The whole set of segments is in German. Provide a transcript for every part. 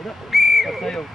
Oder? Verzeihung.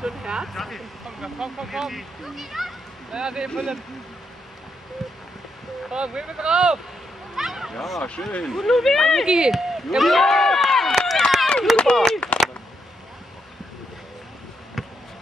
Schon Herz? Komm, komm, komm. Ja, den Philipp. Komm, geh mit drauf. Ja, schön. Luki!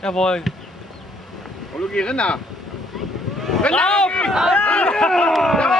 Jawohl. Und Luki, Rinder. Drauf! Philly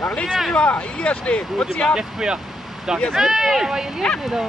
Nach links rüber. Hier steht. Und sie ab. Jetzt quer. Danke. Ist Aber ihr liegt mir doch.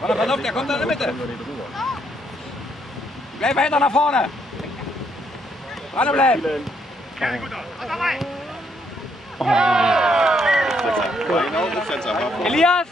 Warte, pass auf, der kommt da in der Mitte. Gleich weiter nach vorne. Dranbleiben. Elias!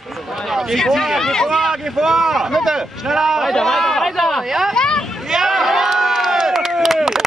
Geh vor, geh vor, geh vor. Mitte, schneller. Weiter, weiter! Ja?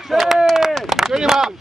Schön. Schön gemacht.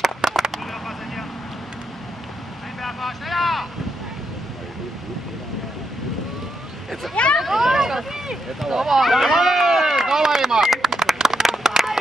Sauber. Jawohl, sauber gemacht.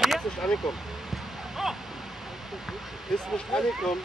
Ist nicht angekommen. Ist nicht angekommen.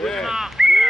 Schön.